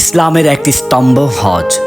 ইসলামের একটি স্তম্ভ হজ।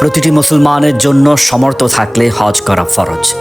প্রতিটি মুসলমানের জন্য সমর্থ থাকলে হজ করা ফরজ।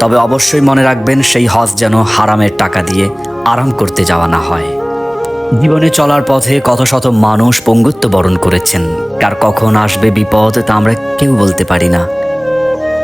তবে অবশ্যই মনে রাখবেন, সেই হজ যেন হারামের টাকা দিয়ে আরাম করতে যাওয়া না হয়। জীবনে চলার পথে কত শত মানুষ পঙ্গুত্ব বরণ করেছেন। কার কখন আসবে বিপদ তা আমরা কেউ বলতে পারি না।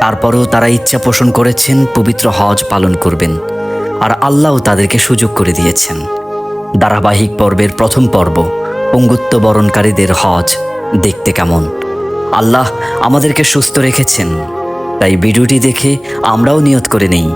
তারপরেও তারা ইচ্ছা পোষণ করেছেন, পবিত্র হজ পালন করবেন। আর আল্লাহও তাদেরকে সুযোগ করে দিয়েছেন। ধারাবাহিক পর্বের প্রথম পর্ব পঙ্গুত্ব বরণকারীদের হজ দেখতে কেমন? আল্লাহ আমাদেরকে সুস্থ রেখেছেন। তাই ভিডিওটি দেখে আমরাও নিয়ত করে নেই।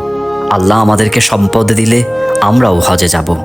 আল্লাহ আমাদেরকে সম্পদ দিলে আমরাও হজে যাব।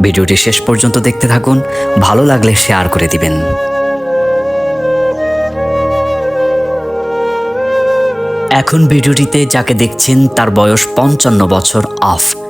ভিডিওটি শেষ পর্যন্ত দেখতে থাকুন, ভালো লাগলে শেয়ার করে দিবেন। এখন ভিডিওটিতে যাকে দেখছেন তার বয়স পঞ্চান্ন বছর আফ।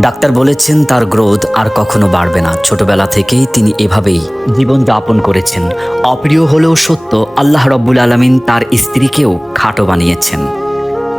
ডাক্তার বলেছেন তার গ্রোথ আর কখনো বাড়বে না। ছোটবেলা থেকেই তিনি এভাবেই জীবন যাপন করেছেন। অপ্রিয় হলেও সত্য, আল্লাহ রব্বুল আলমিন তার স্ত্রীকেও খাটো বানিয়েছেন।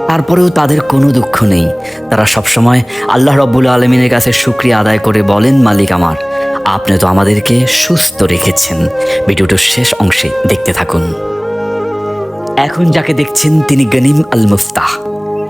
তারপরেও তাদের কোনো দুঃখ নেই। তারা সবসময় আল্লাহ রব্বুল আলমিনের কাছে শুক্রিয়া আদায় করে বলেন, মালিক আমার, আপনি তো আমাদেরকে সুস্থ রেখেছেন। ভিডিওটির শেষ অংশে দেখতে থাকুন। এখন যাকে দেখছেন তিনি গনিম আল মুফতাহ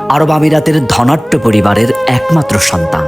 আরব আমিরাতের ধনাট্য পরিবারের একমাত্র সন্তান।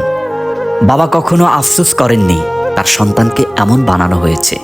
বাবা কখনো আফসোস করেননি। তার সন্তানকে এমন বানানো হয়েছে।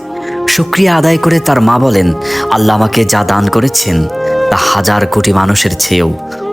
শুক্রিয়া আদায় করে তার মা বলেন, আল্লাহ আমাকে যা দান করেছেন, তা হাজার কোটি মানুষের চেয়েও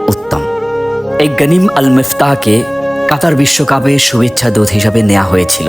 উত্তম। এই গনিম আল মুফতাহকে কাতার বিশ্বকাপে শুভেচ্ছা দূত হিসাবে নেওয়া হয়েছিল।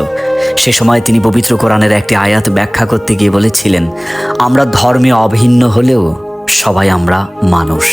সে সময় তিনি পবিত্র কোরআনের একটি আয়াত ব্যাখ্যা করতে গিয়ে বলেছিলেন, আমরা ধর্মে অভিন্ন হলেও সবাই আমরা মানুষ।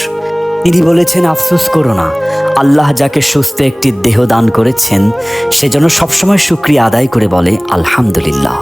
তিনি বলেছেন, আফসোস করো না। আল্লাহ যাকে সুস্থ একটি দেহ দান করেছেন সেজন্য সবসময় শুক্রিয়া আদায় করে বলে, আলহামদুলিল্লাহ।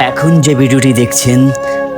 এখন যে ভিডিওটি দেখছেন,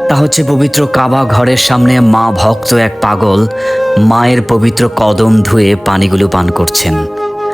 তা হচ্ছে পবিত্র কাবা ঘরের সামনে মা ভক্ত এক পাগল মায়ের পবিত্র কদম ধুয়ে পানিগুলো পান করছেন।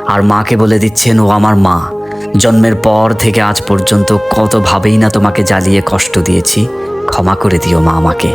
আর মাকে বলে দিচ্ছেন, ও আমার মা। জন্মের পর থেকে আজ পর্যন্ত কতভাবেই না তোমাকে জ্বালিয়ে কষ্ট দিয়েছি, ক্ষমা করে দিও মা আমাকে।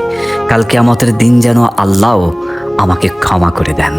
কালকে আমাদের দিন যেন আল্লাহও আমাকে ক্ষমা করে দেন।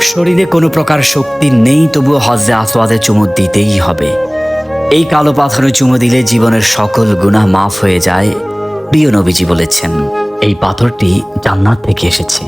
শরীরে কোনো প্রকার শক্তি নেই, তবুও হজে আসওয়াদে চুমু দিতেই হবে। এই কালো পাথরে চুমু দিলে জীবনের সকল গুনাহ মাফ হয়ে যায়, প্রিয় নবীজি বলেছেন। এই পাথরটি জান্নাত থেকে এসেছে।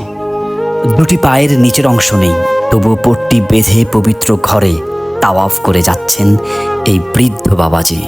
দুটি পায়ের নিচের অংশ নেই তবু পট্টি বেঁধে পবিত্র ঘরে তাওয়াফ করে যাচ্ছেন এই বৃদ্ধ বাবাজি।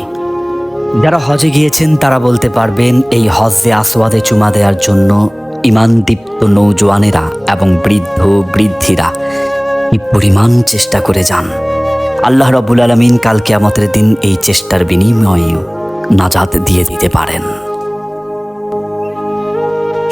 যারা হজে গিয়েছেন, তারা বলতে পারবেন, এই হজে আসওয়াদে চুমা দেওয়ার জন্য ইমানদীপ্ত নৌজওয়ানেরা এবং বৃদ্ধ বৃদ্ধিরা কি পরিমাণ চেষ্টা করে যান। আল্লাহ রব্বুল আলমিন কালকে আমাদের দিন এই চেষ্টার বিনিময়ে নাজাত দিয়ে দিতে পারেন।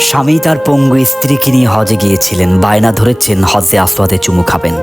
স্বামী তার পঙ্গু স্ত্রীকে নিয়ে হজে গিয়েছিলেন। বায়না ধরেছেন হজে আসওয়াদে চুমু খাবেন।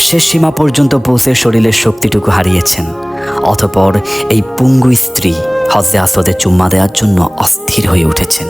শেষ সীমা পর্যন্ত পৌঁছে শরীরের শক্তিটুকু হারিয়েছেন। অতপর এই পঙ্গু স্ত্রী হজে আসওয়াদে চুম্মা দেওয়ার জন্য অস্থির হয়ে উঠেছেন।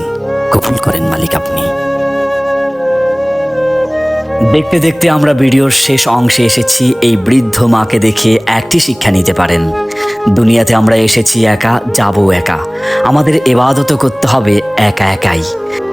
কবুল করেন মালিক আপনি। দেখতে দেখতে আমরা ভিডিওর শেষ অংশে এসেছি, এই বৃদ্ধ মাকে দেখে একটি শিক্ষা নিতে পারেন। দুনিয়াতে আমরা এসেছি একা, যাব একা। আমাদের এবাদত করতে হবে একা একাই।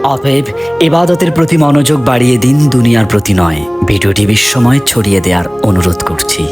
অতএব এবাদতের প্রতি মনোযোগ বাড়িয়ে দিন, দুনিয়ার প্রতি নয়। ভিডিওটি বিশ্বময় ছড়িয়ে দেওয়ার অনুরোধ করছি।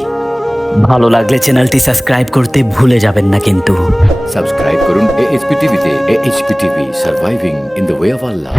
ভালো লাগলে চ্যানেলটি সাবস্ক্রাইব করতে ভুলে যাবেন না কিন্তু। সাবস্ক্রাইব করুন এএইচপি টিভিতে A H P TV surviving in the way of Allah